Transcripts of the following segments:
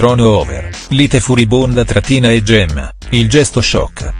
trono over, lite furibonda tra Tina e Gemma, il gesto shock.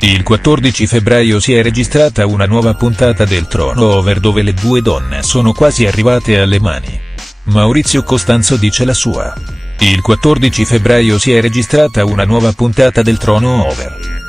Il 14 febbraio si è registrata una nuova puntata del Trono Over dove le due donne sono quasi arrivate alle mani. Maurizio Costanzo dice la sua. Il 14 febbraio si è registrata una nuova puntata del Trono Over.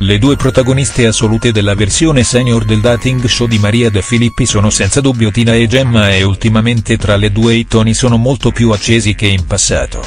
Le due protagoniste assolute della versione senior del dating show di Maria De Filippi sono senza dubbio Tina e Gemma e ultimamente tra le due i toni sono molto più accesi che in passato.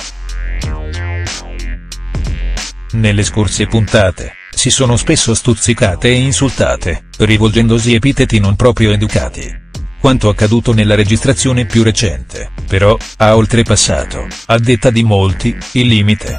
Nelle scorse puntate, si sono spesso stuzzicate e insultate, rivolgendosi epiteti non proprio educati. Quanto accaduto nella registrazione più recente, però, ha oltrepassato, a detta di molti, il limite.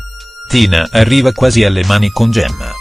Tina arriva quasi alle mani con Gemma.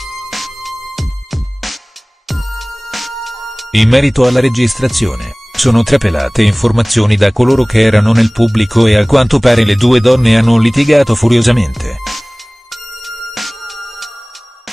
In merito alla registrazione, sono trapelate informazioni da coloro che erano nel pubblico e a quanto pare le due donne hanno litigato furiosamente.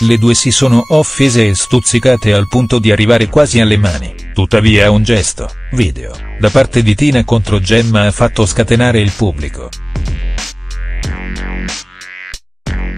Le due si sono offese e stuzzicate al punto di arrivare quasi alle mani, tuttavia un gesto, video, da parte di Tina contro Gemma ha fatto scatenare il pubblico.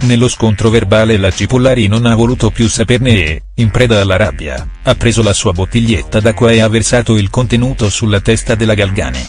Nello scontro verbale la Cipollari non ha voluto più saperne e, in preda alla rabbia, ha preso la sua bottiglietta d'acqua e ha versato il contenuto sulla testa della Galgani.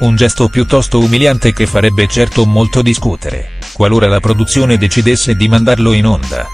Un gesto piuttosto umiliante che farebbe certo molto discutere qualora la produzione decidesse di mandarlo in onda.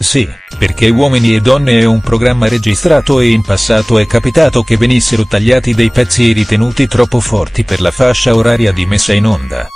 Sì, perché Uomini e Donne è un programma registrato e in passato è capitato che venissero tagliati dei pezzi ritenuti troppo forti per la fascia oraria di messa in onda.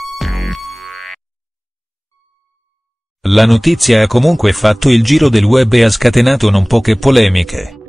La notizia ha comunque fatto il giro del web e ha scatenato non poche polemiche.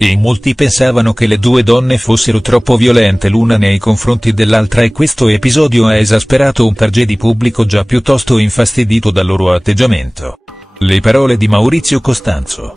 E molti pensavano che le due donne fossero troppo violente l'una nei confronti dell'altra e questo episodio ha esasperato un targedi pubblico già piuttosto infastidito dal loro atteggiamento. Le parole di Maurizio Costanzo.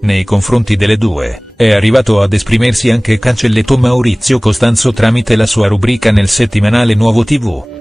Nei confronti delle due, è arrivato ad esprimersi anche cancelletto Maurizio Costanzo tramite la sua rubrica nel settimanale Nuovo TV.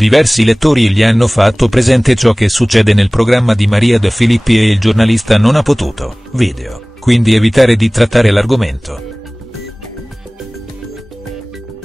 Diversi lettori gli hanno fatto presente ciò che succede nel programma di Maria De Filippi e il giornalista non ha potuto, video, quindi evitare di trattare l'argomento.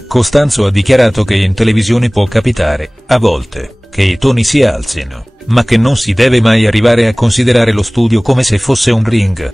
Costanzo ha dichiarato che in televisione può capitare, a volte, che i toni si alzino, ma che non si deve mai arrivare a considerare lo studio come se fosse un ring.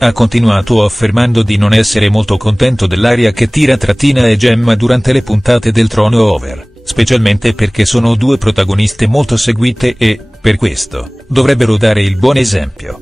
Ha continuato affermando di non essere molto contento dell'aria che tira tra Tina e Gemma durante le puntate del Trono Over, specialmente perché sono due protagoniste molto seguite e, per questo, dovrebbero dare il buon esempio.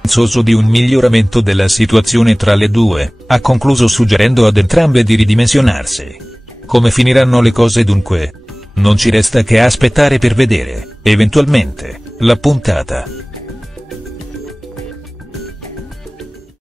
Pensoso di un miglioramento della situazione tra le due, ha concluso suggerendo ad entrambe di ridimensionarsi. Come finiranno le cose dunque? non ci resta che aspettare per vedere, eventualmente, la puntata.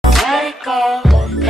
Ecco.